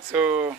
So,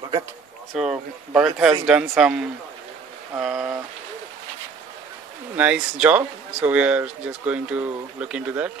Bhagath. so Bhagath has done some uh, nice job. So we are just going to look into that.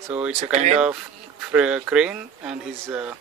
So it's a kind Crane? of fr- crane, and he's uh,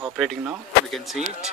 operating now. We can see it.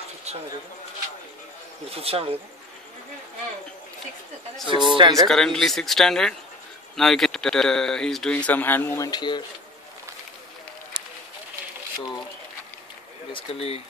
So he's currently six standard. Now you can uh, he's doing some hand movement here. So basically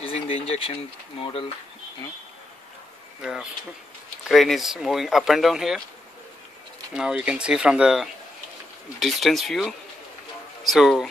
using the injection model, you know, the crane is moving up and down here. Now you can see from the distance view. So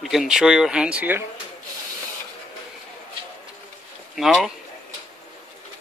you can show your hands here. Now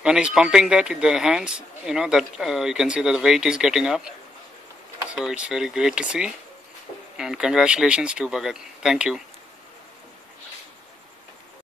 when he's pumping that with the hands you know that uh, you can see that the weight is getting up so it's very great to see and congratulations to Bhagath. Thank you